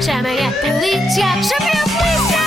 Chamem a polícia! Chamem a polícia!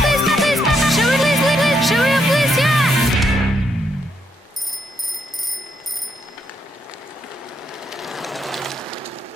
Polícia, polícia! Chamem a polícia! Chamem a polícia!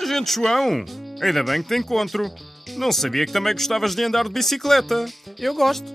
Gente João, ainda bem que te encontro. Não sabia que também gostavas de andar de bicicleta. Eu gosto.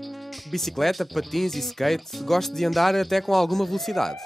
Bicicleta, patins e skate, gosto de andar até com alguma velocidade.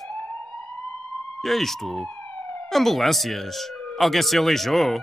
E é isto? Ambulâncias? Alguém se aleijou?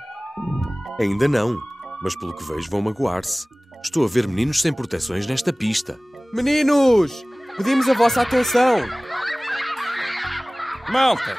Ainda não, mas pelo que vejo vão magoar-se. Estou a ver meninos sem proteções nesta pista. Meninos! Pedimos a vossa atenção! Malta!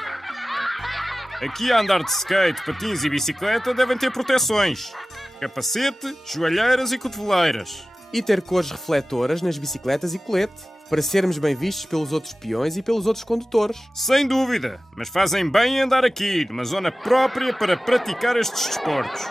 Aqui a andar de skate, patins e bicicleta devem ter proteções. Capacete, joelheiras e cotoveleiras. E ter cores refletoras nas bicicletas e colete, para sermos bem vistos pelos outros peões e pelos outros condutores. Sem dúvida, mas fazem bem em andar aqui, numa zona própria para praticar estes desportos.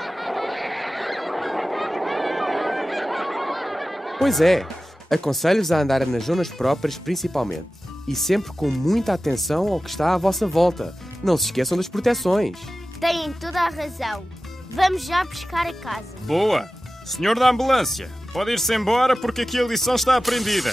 Pois é, aconselho-vos a andar nas zonas próprias principalmente. E sempre com muita atenção ao que está à vossa volta. Não se esqueçam das proteções. Têm toda a razão. Vamos já pescar a casa. Boa! Senhor da ambulância, pode ir-se embora porque aqui a lição está aprendida.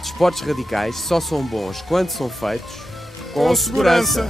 Desportos radicais só são bons quando são feitos Com segurança.